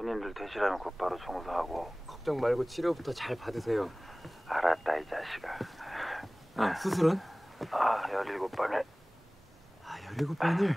손님들 퇴실하면 곧바로 청소하고 걱정 말고 치료부터 잘 받으세요. 알았다 이 자식아 아, 수술은? 아 열일곱 번을 아, 17번을?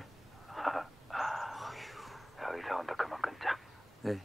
야 의사 온다 그만 끊자 네.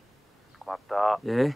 고맙다 예.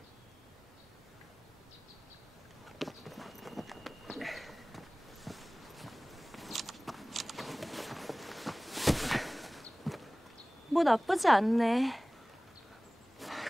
뭐 나쁘지 않네.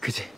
그지?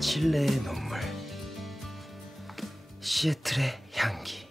칠레의 눈물 시애틀의 향기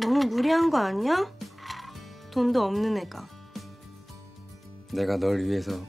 너무 무리한 거 아니야? 돈도 없는 애가. 내가 널 위해서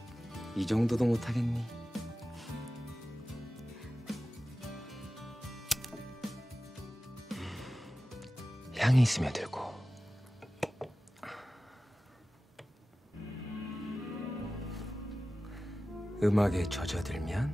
이 정도도 못하겠니? 향이 스며들고 음악에 젖어들면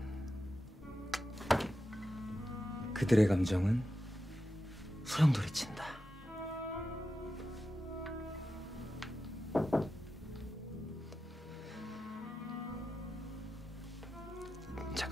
그들의 감정은 소용돌이친다.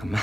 잠깐만.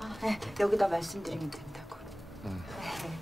아, 네, 여기다 말씀드리면 된다고. 아.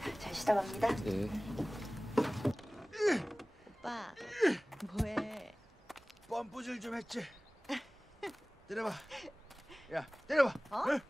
네, 잘 쉬다 갑니다. 예. 오빠, 뭐해? 뻔뿌질 좀 했지. 때려봐. 야, 때려봐. 어? 응?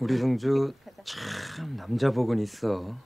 우리 승주 참 남자 복은 있어.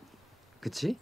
그치?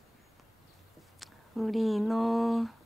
우리 너참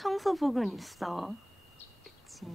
청소복은 있어. 그치?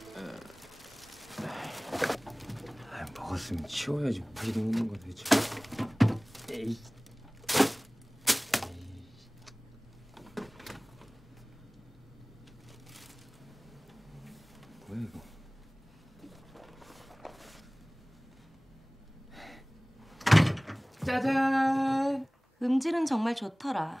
짜잔. 음질은 정말 좋더라.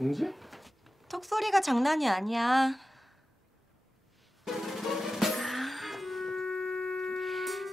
음질? 턱소리가 장난이 아니야.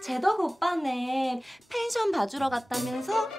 제덕 오빠네 펜션 봐주러 갔다면서?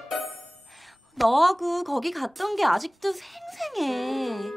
너하고 거기 갔던 게 아직도 생생해.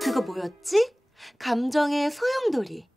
그거 뭐였지? 감정의 소용돌이.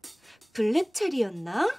블랙체리였나?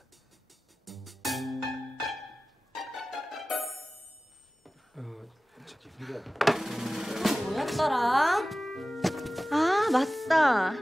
뭐였더라? 아, 맞다.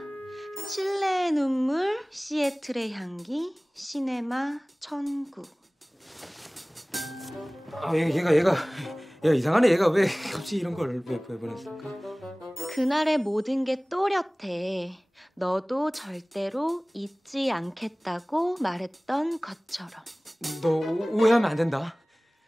칠레의 눈물, 시애틀의 향기, 시네마 천국. 아, 얘, 얘가 얘가 야 이상하네 얘가 왜 갑자기 이런 걸왜 보내버렸을까? 그날의 모든 게 또렷해. 너도 절대로 잊지 않겠다고 말했던 것처럼. 너 오- 오해하면 안 된다.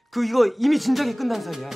그 이거 이미 진작에 끝난 사이야.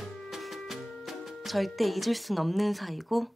절대 잊을 순 없는 사이고.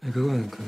그건 그.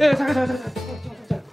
야 잠깐 잠깐 잠깐 잠깐, 잠깐.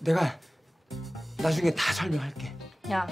내가 나중에 다 설명할게. 야,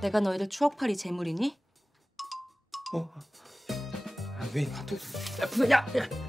내가 너희들 추억팔이 재물이니? 어? 아, 왜 카톡? 야 무슨 야 야.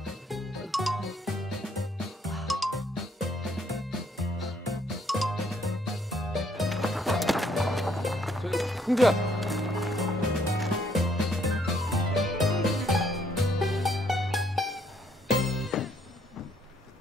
흥주야.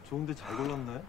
좋은데 잘 골랐네.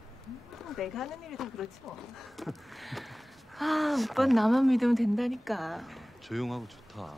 내가 하는 일이 다 그렇지 뭐. 아, 오빠는 나만 믿으면 된다니까. 조용하고 좋다.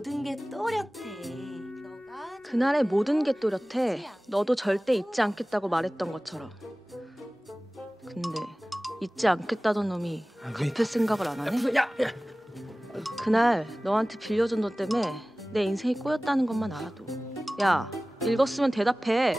모든 게 또렷해. 그날의 모든 게 또렷해. 너도 절대 잊지 않겠다고 말했던 것처럼. 근데 잊지 않겠다던 놈이 아, 왜? 갚을 생각을 안 하네. 야, 야. 그날 너한테 빌려준 돈 때문에 내 인생이 꼬였다는 것만 알아도. 야, 읽었으면 대답해.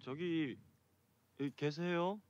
저기 계세요?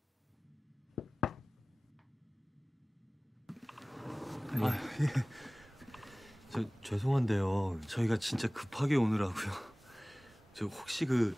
아, 예. 저 죄송한데요. 저희가 진짜 급하게 오느라고요. 저 혹시 그,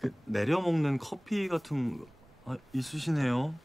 그 내려 먹는 커피 같은 거 아, 있으시네요?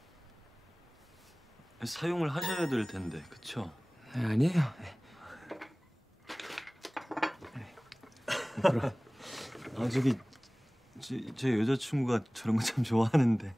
사용을 하셔야 될 텐데, 그쵸? 아니에요. 아 저기 제, 제 여자친구가 저런 거 참 좋아하는데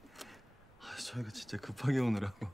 아, 저희가 진짜 급하게 오느라고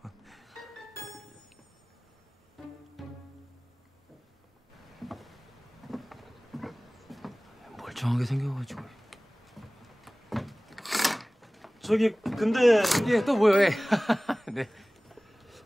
멀쩡하게 생겨가지고. 저기 근데 예, 또 뭐요? 예. 네.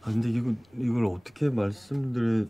아 근데 이거 이걸 어떻게 말씀드려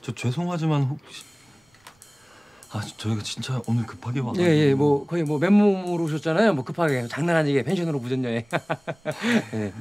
저 죄송하지만 혹시 아 저희가 진짜 오늘 급하게 와가지고 예, 예, 뭐 거의 뭐 맨몸으로 오셨잖아요. 뭐 급하게 장난 아니게 펜션으로 무전 여행. 예.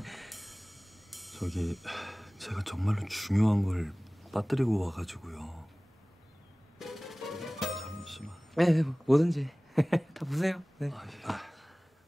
저기 제가 정말로 중요한 걸 빠뜨리고 와가지고요 예, 예, 뭐, 뭐든지 다 보세요. 네. 아, 아,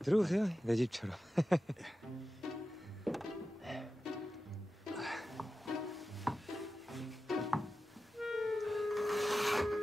들어오세요. 내 집처럼.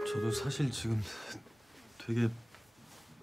저도 사실 지금 되게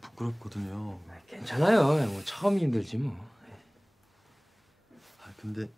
부끄럽거든요 괜찮아요. 뭐 처음 힘들지 뭐. 아 근데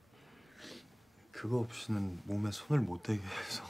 그거 없이는 몸에 손을 못 대게 해서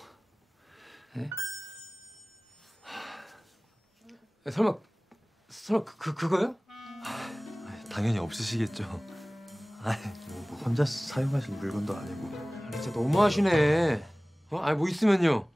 예, 설마 설마 그, 그 그거요? 아, 당연히 없으시겠죠. 아니 뭐 혼자 사용하실 물건도 아니고. 아, 진짜 너무하시네. 어? 아니 뭐 있으면요.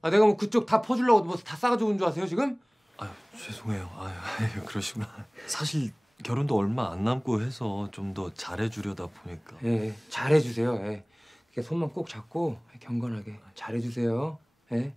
아 내가 뭐 그쪽 다 퍼주려고 뭐 다 싸가지고 온 줄 아세요 지금? 아유 죄송해요. 아유, 아유 그러시구나. 사실 결혼도 얼마 안 남고 해서 좀 더 잘해주려다 보니까. 예, 예, 잘해주세요. 예. 손만 꼭 잡고 경건하게 잘해주세요. 예.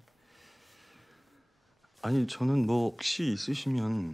아니 저는 뭐 혹시 있으시면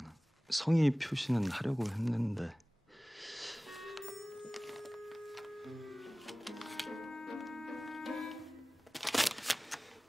성의 표시는 하려고 했는데.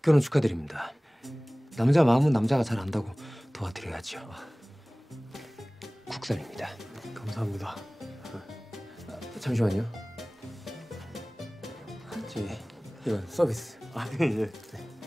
결혼 축하드립니다. 남자 마음은 남자가 잘 안다고 도와드려야죠. 국산입니다. 감사합니다. 잠시만요. 저 이건 서비스 아 예.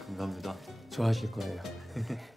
감사합니다. 좋아하실 거예요.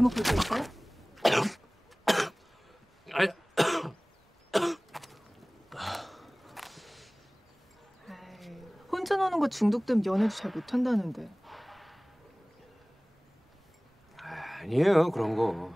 저기 뭐볼거 있어요? 아니, 혼자 노는 거 중독되면 연애도 잘 못한다는데. 아니에요 그런 거.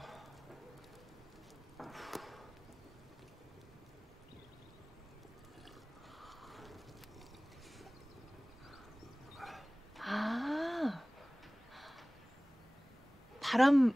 아, 바람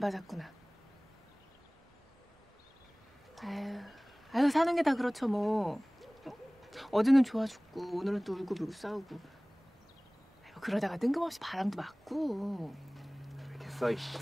맞았구나. 아유, 아유 사는 게 다 그렇죠 뭐. 어제는 좋아 죽고 오늘은 또 울고 불고 싸우고. 그러다가 뜬금없이 바람도 맞고. 이렇게 써 이씨.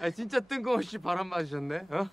아 진짜 뜬금없이 바람 맞으셨네. 어?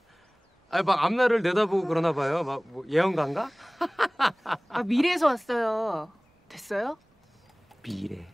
아막 앞날을 내다보고 그러나 봐요. 막 뭐 예언가인가? 아 미래에서 왔어요. 됐어요? 미래.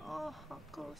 아 아까워.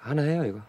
하나 해요 이거.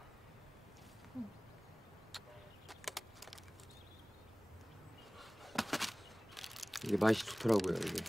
이게 맛이 좋더라고요 이게.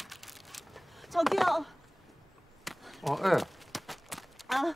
저기요. 어, 예. 아,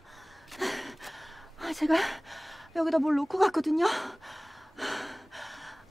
제가 여기다 뭘 놓고 갔거든요.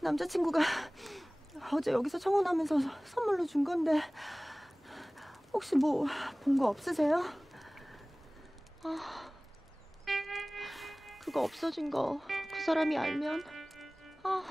남자친구가 어제 여기서 청혼하면서 선물로 준 건데 혹시 뭐 본 거 없으세요? 아, 그거 없어진 거 그 사람이 알면 아,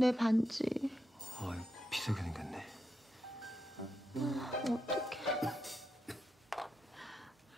내 반지 아, 비싸게 생겼네. 어떡해.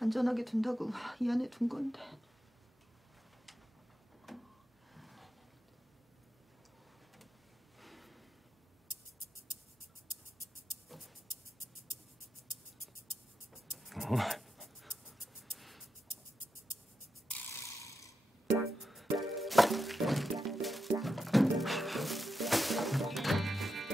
안전하게 둔다고 이 안에 둔 건데. 아,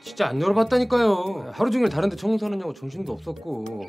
진짜 안 열어봤다니까요. 하루 종일 다른데 청소하느냐고 정신도 없었고.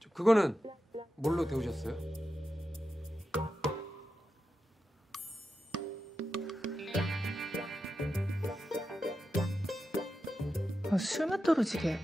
저, 그거는 뭘로 데우셨어요? 아, 술맛 떨어지게.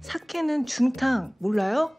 사케는 중탕 몰라요?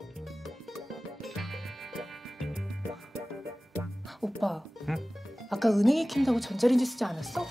아까 은행에 킨다고 전자레인지 쓰지 않았어?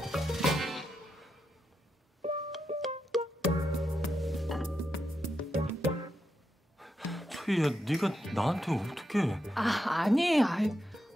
소희야, 네가 나한테 어떻게? 아 아니, 아,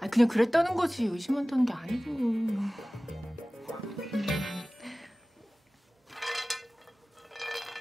아 그냥 그랬다는 거지 의심한다는 게 아니고.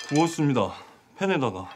구웠습니다. 팬에다가.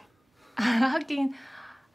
아, 하긴,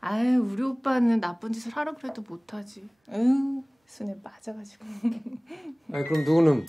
아유 우리 오빠는 나쁜 짓을 하라 그래도 못하지. 응, 손에 빠져가지고. 아니 그럼 누구는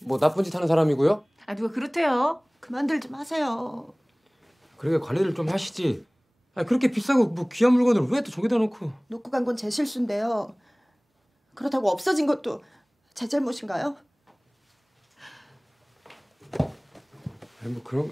뭐 나쁜 짓 하는 사람이고요? 아 누가 그렇대요? 그만들 좀 하세요. 그러게 관리를 좀 하시지. 아니 그렇게 비싸고 뭐 귀한 물건을 왜 또 저기다 놓고? 놓고 간 건 제 실수인데요. 그렇다고 없어진 것도 제 잘못인가요? 아니 뭐 그런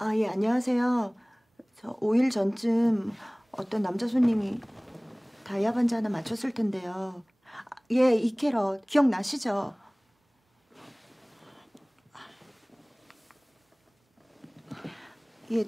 아, 예, 안녕하세요. 저 5일 전쯤 어떤 남자 손님이 다이아 반지 하나 맞췄을 텐데요. 아, 예, 이 캐럿 기억나시죠? 예,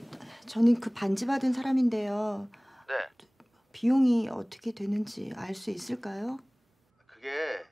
저는 그 반지 받은 사람인데요. 네. 비용이 어떻게 되는지 알 수 있을까요? 그게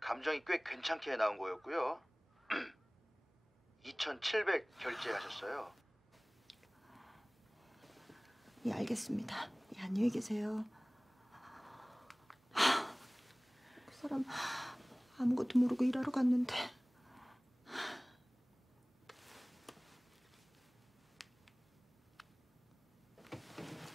감정이 꽤 괜찮게 나온 거였고요. 2,700 결제하셨어요. 예, 알겠습니다. 예, 안녕히 계세요. 하, 그 사람 아무것도 모르고 일하러 갔는데.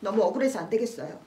너무 억울해서 안 되겠어요.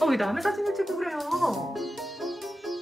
아왜 남의 사진을 찍고 그래요?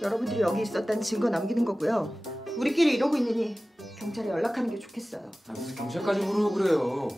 여러분들이 여기 있었다는 증거 남기는 거고요. 우리끼리 이러고 있느니 경찰에 연락하는 게 좋겠어요. 아, 무슨 경찰까지 부르고 그래요?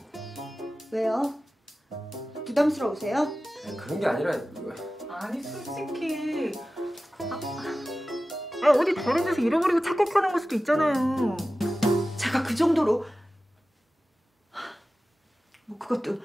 왜요? 부담스러우세요? 아니, 그런 게 아니라 아니 솔직히 아, 아, 어디 다른 데서 잃어버리고 착각하는 걸 수도 있잖아요. 제가 그 정도로 뭐 그것도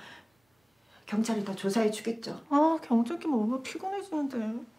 경찰이 더 조사해 주겠죠. 아 경찰 끼면 얼마나 피곤해지는데.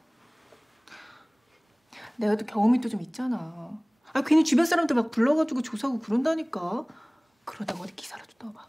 내가 또 경험이 또 좀 있잖아. 아 괜히 주변 사람들 막 불러가지고 조사하고 그런다니까. 그러다가 어디 기사라도 떠봐.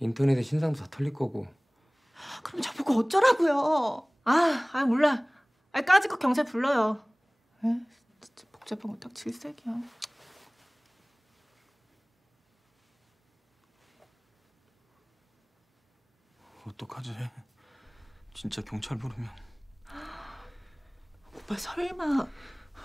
인터넷에 신상도 다 털릴 거고. 그럼 저보고 어쩌라고요? 아, 아 몰라. 아 까짓 거 경찰 불러요. 에, 진짜 복잡한 거 딱 질색이야. 어떡하지? 진짜 경찰 부르면 오빠 설마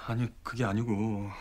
아니 그게 아니고.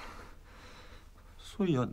소희야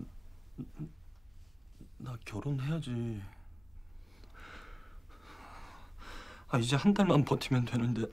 나 결혼해야지. 아 이제 한 달만 버티면 되는데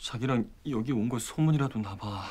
자기랑 여기 온거 소문이라도 나봐.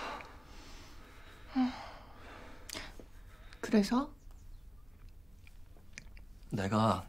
그래서? 내가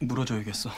물어줘야겠어.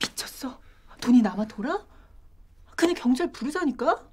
미쳤어? 돈이 남아 돌아? 그냥 경찰 부르자니까?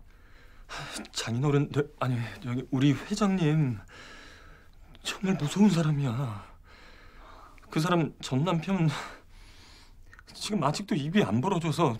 장인어른들 아니 여기 우리 회장님 정말 무서운 사람이야. 그 사람 전 남편 지금 아직도 입이 안 벌어져서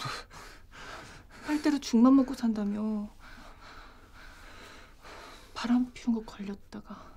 빨대로 죽만 먹고 산다며. 바람 피운 거 걸렸다가.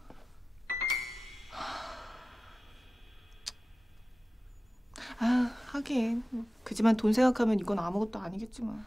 아 하긴 그지만 돈 생각하면 이건 아무것도 아니겠지만.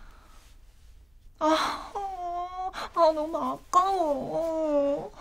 아, 어, 아 너무 아까워.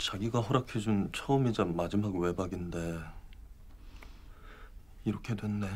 자기가 허락해준 처음이자 마지막 외박인데 이렇게 됐네.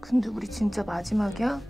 근데 우리 진짜 마지막이야?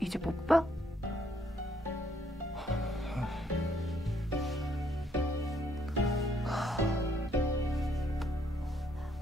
이제 못 봐?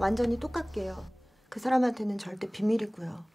완전히 똑같게요. 그 사람한테는 절대 비밀이고요.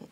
예.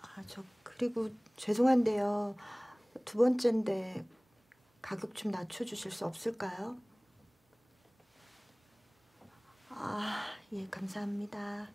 아, 저 그리고 죄송한데요. 두 번째인데 가격 좀 낮춰주실 수 없을까요? 아, 예, 감사합니다.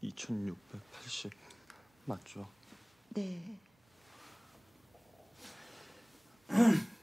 2,680 맞죠? 네.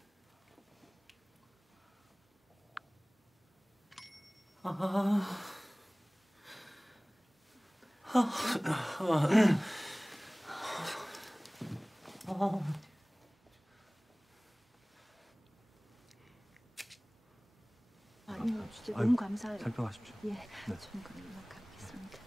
아니요, 진짜 너무 아유, 감사해요. 살펴가십시오. 예, 네. 저는 그럼 이만 가보겠습니다.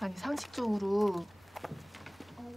아니 상식적으로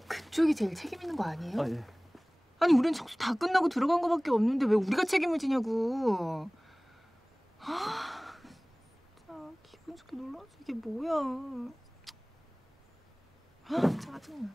그쪽이 제일 책임 있는 거 아니에요? 아 예. 아니 우린 청소 다 끝나고 들어간 거밖에 없는데 왜 우리가 책임을 지냐고. 아, 진짜 기분 좋게 놀라서 이게 뭐야. 아 짜증나.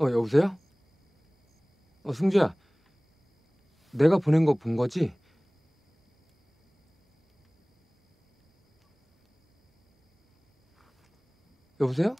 어 여보세요? 어 승주야. 내가 보낸 거 본 거지? 여보세요?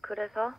그래서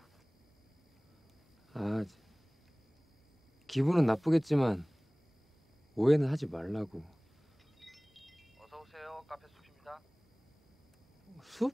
아 기분은 나쁘겠지만 오해는 하지 말라고. 어서 오세요. 카페 숲입니다. 숲?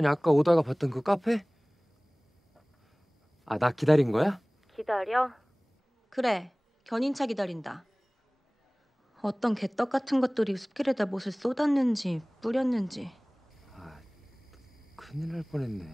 아니 아까 오다가 봤던 그 카페? 아 나 기다린 거야? 기다려? 그래, 견인차 기다린다. 어떤 개떡 같은 것들이 숲길에다 못을 쏟았는지 뿌렸는지. 아 큰일 날 뻔했네.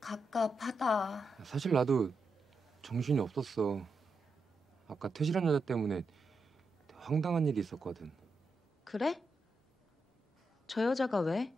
갑갑하다. 사실 나도 정신이 없었어. 아까 퇴실한 여자 때문에 황당한 일이 있었거든. 그래? 저 여자가 왜?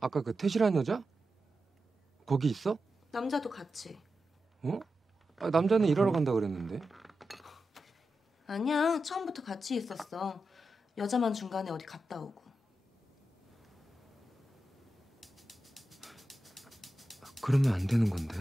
아까 그 태실한 여자? 거기 있어? 남자도 같이. 어? 아, 남자는 일하러 간다 그랬는데. 아니야, 처음부터 같이 있었어. 여자만 중간에 어디 갔다 오고. 그러면 안 되는 건데.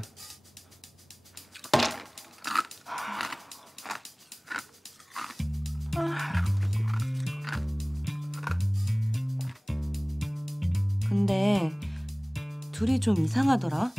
둘이 좀 이상하더라.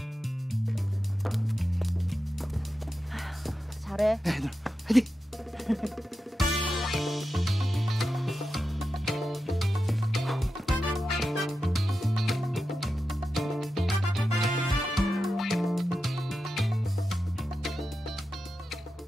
잘해.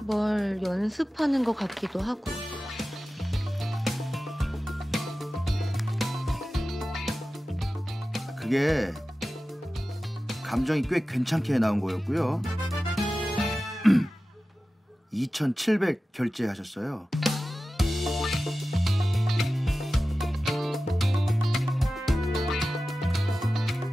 뭘 연습하는 것 같기도 하고. 그게 감정이 꽤 괜찮게 나온 거였고요. 2,700 결제하셨어요.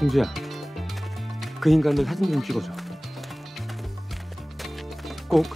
승주야, 그 인간들 사진 좀 찍어줘. 꼭.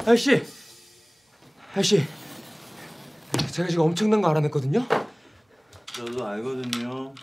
아저씨, 아저씨, 제가 지금 엄청난 거 알아냈거든요. 알거든요.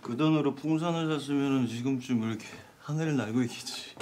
그 돈으로 풍선을 샀으면 지금쯤 이렇게 하늘을 날고 있겠지.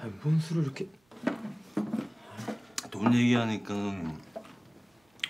아니, 뭔 술을 이렇게? 돈 얘기하니까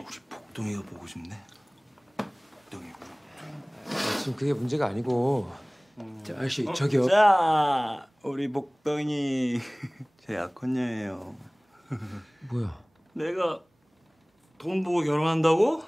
우리 복동이가 보고 싶네. 복동이. 아, 지금 그게 문제가 아니고. 자, 아저씨, 저기요. 자, 우리 복동이 제 약혼녀예요. 뭐야? 내가 돈 보고 결혼한다고?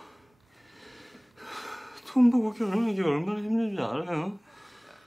돈 보고 결혼하는 게 얼마나 힘든지 알아요?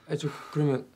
아, 저 그러면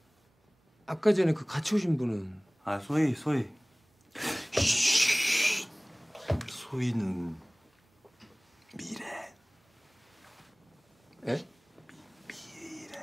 아까 전에 그 같이 오신 분은? 아, 소희, 소희. 소희는 미래. 예? 에? 미래.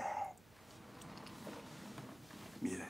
미래.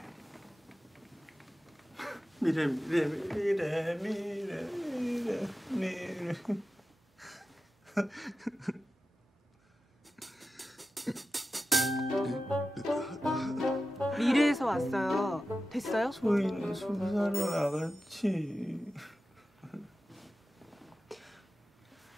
미래, 미래, 미래, 미래, 미래, 미래. 에서 왔어요. 됐어요? 소희는 수사로 나갔지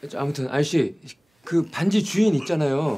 저 아무튼 아저씨 그 반지 주인 있잖아요.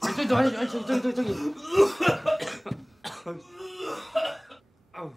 저기 저기 저기 저기 저기. 아우.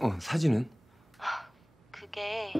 어 사진은? 그게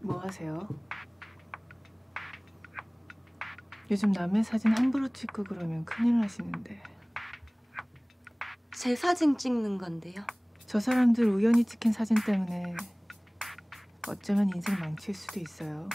뭐 하세요? 요즘 남의 사진 함부로 찍고 그러면 큰일 나시는데. 제 사진 찍는 건데요. 저 사람들 우연히 찍힌 사진 때문에 어쩌면 인생 망칠 수도 있어요.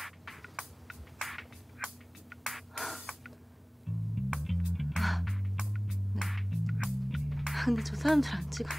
근데 저 사람들 안 찍어.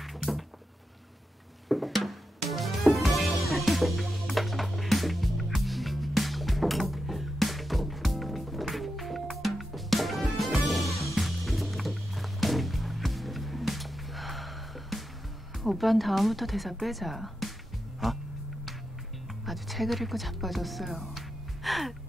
오빠는 다음부터 대사 빼자. 어? 아주 책을 읽고 자빠졌어요.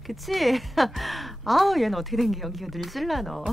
그치? 아우 얘는 어떻게 된 게 연기가 늘질라 너.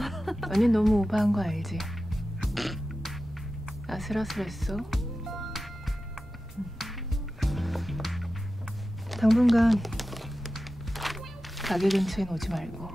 언니 너무 오버한 거 알지? 아슬아슬했어. 음. 당분간 가게 근처엔 오지 말고.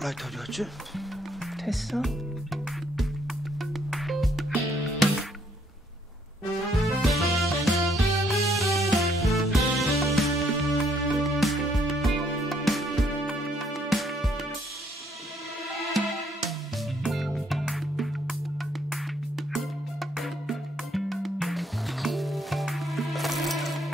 라이터 어디 갔지? 됐어?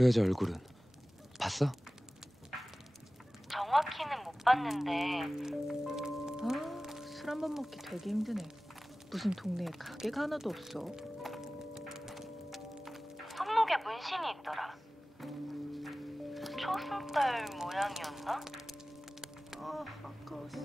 그 여자 얼굴은 봤어? 정확히는 못 봤는데 아, 술 한 번 먹기 되게 힘드네. 무슨 동네에 가게가 하나도 없어. 손목에 문신이 있더라. 초승달 모양이었나? 아, 아까웠어.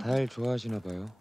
달 좋아하시나 봐요.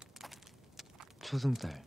초승달.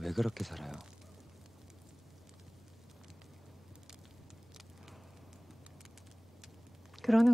왜 그렇게 살아요?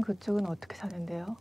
그쪽은 어떻게 사는데요?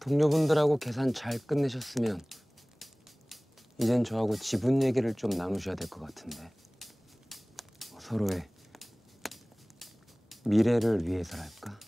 동료분들하고 계산 잘 끝내셨으면 이젠 저하고 지분 얘기를 좀 나누셔야 될 것 같은데 서로의 미래를 위해서랄까?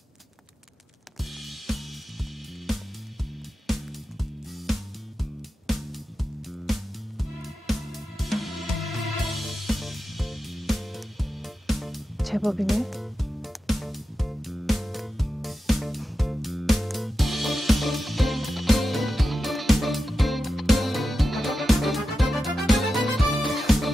제법이네.